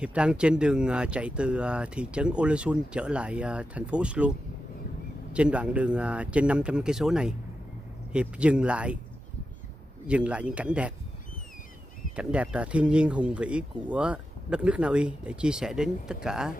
Hiệp đang trên đường à, chạy từ à, thị trấn Olesun trở lại à, thành phố Oslo. Trên đoạn đường trên 500 cây số này, Hiệp dừng lại dừng lại những cảnh đẹp. Cảnh đẹp là thiên nhiên hùng vĩ của đất nước Na Uy để chia sẻ đến tất cả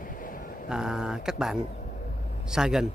à, các bạn xa gần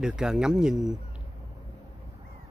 được à, ngắm nhìn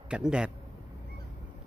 cảnh đẹp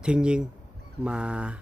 thiên nhiên mà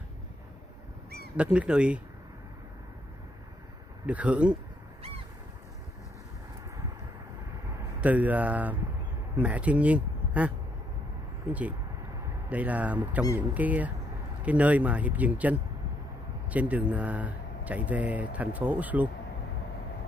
đất nước Na Uy được hưởng. Từ uh, mẹ thiên nhiên ha. Quý anh chị đây là một trong những cái cái nơi mà hiệp dừng chân trên đường uh, chạy về thành phố Oslo.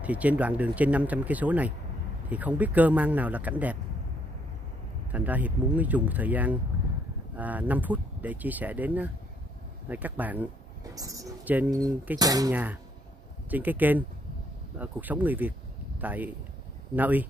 Thì trên đoạn đường trên 500 cây số này thì không biết cơ mang nào là cảnh đẹp. Thành ra hiệp muốn dùng thời gian à, 5 phút để chia sẻ đến à, các bạn trên cái trang nhà trên cái kênh uh, cuộc sống người Việt tại Na Uy.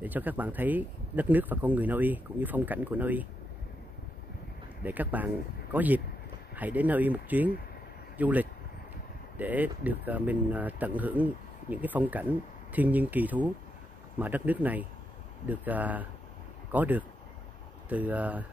Để cho các bạn thấy đất nước và con người Na Uy cũng như phong cảnh của Na Uy. Để các bạn có dịp hãy đến Na Uy một chuyến du lịch để được uh, mình uh, tận hưởng những cái phong cảnh thiên nhiên kỳ thú mà đất nước này được uh, có được từ uh,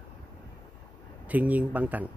thiên nhiên ban tặng.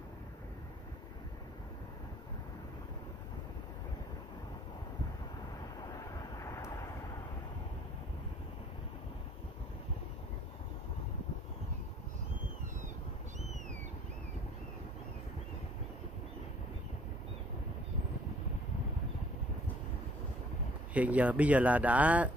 Hiện giờ bây giờ là đã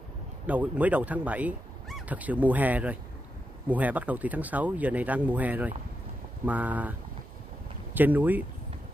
đầu, mới đầu tháng 7 thật sự mùa hè rồi. Mùa hè bắt đầu từ tháng 6 giờ này đang mùa hè rồi. Mà trên núi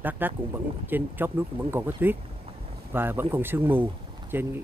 đắt đắt cũng vẫn, trên chóp núi cũng vẫn còn có tuyết và vẫn còn sương mù trên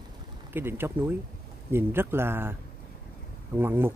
cái đỉnh chóp núi. Nhìn rất là ngoạn mục.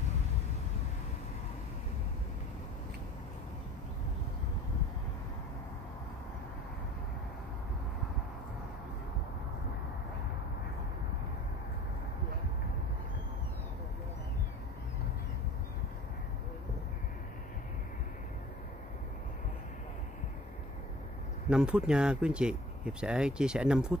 5 phút nha quý anh chị. Hiệp sẽ chia sẻ 5 phút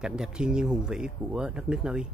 cảnh đẹp thiên nhiên hùng vĩ của đất nước Na Uy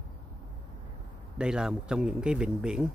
đây là một trong những cái vịnh biển.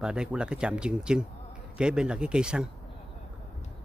Và đây cũng là cái trạm dừng chân. Kế bên là cái cây xăng.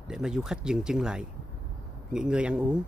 Để mà du khách dừng chân lại, nghỉ ngơi ăn uống.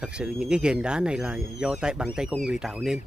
Thật sự những cái ghền đá này là do tay bằng tay con người tạo nên.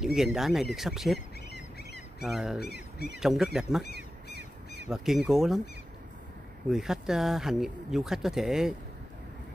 Những ghền đá này được sắp xếp à, trông rất đẹp mắt và kiên cố lắm. Người khách à, hành du khách có thể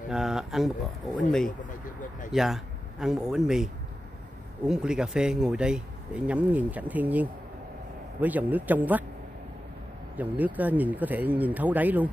à, ăn một ổ bánh mì. Và dạ, ăn một ổ bánh mì uống một ly cà phê ngồi đây để ngắm nhìn cảnh thiên nhiên với dòng nước trong vắt. Dòng nước à, nhìn có thể nhìn thấu đáy luôn.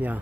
Yeah.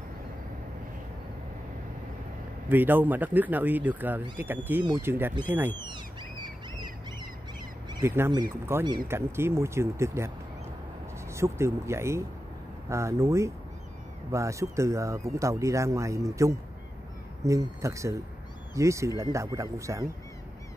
Vì đâu mà đất nước Na Uy được ờ, cái cảnh trí môi trường đẹp như thế này? Việt Nam mình cũng có những cảnh trí môi trường tuyệt đẹp. Suốt từ một dãy à, núi và suốt từ à, Vũng Tàu đi ra ngoài miền Trung. Nhưng thật sự dưới sự lãnh đạo của Đảng Cộng sản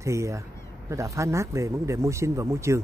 thì à, nó đã phá nát về vấn đề môi sinh và môi trường.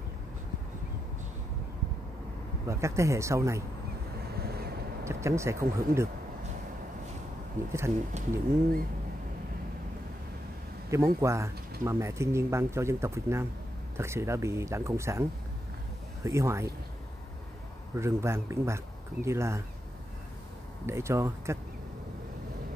Và các thế hệ sau này chắc chắn sẽ không hưởng được những cái thành, những cái món quà mà mẹ thiên nhiên ban cho dân tộc Việt Nam thật sự đã bị đảng cộng sản hủy hoại, rừng vàng, biển bạc, cũng như là để cho các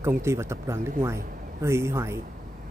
công ty và tập đoàn nước ngoài nó hủy hoại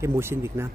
cái môi sinh Việt Nam.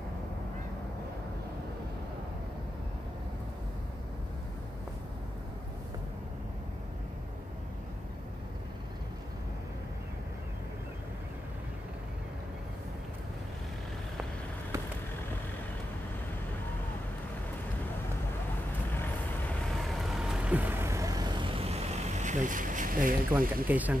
Đây đây là quan cảnh cây xăng.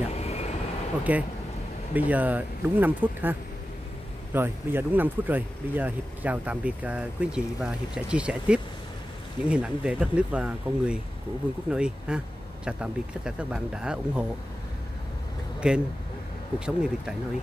Dạ. Ok bây giờ đúng 5 phút ha. Rồi bây giờ đúng 5 phút rồi. Bây giờ hiệp chào tạm biệt à, quý anh chị và hiệp sẽ chia sẻ tiếp những hình ảnh về đất nước và con người của vương quốc nội ha. Chào tạm biệt tất cả các bạn đã ủng hộ kênh cuộc sống người Việt tại nội.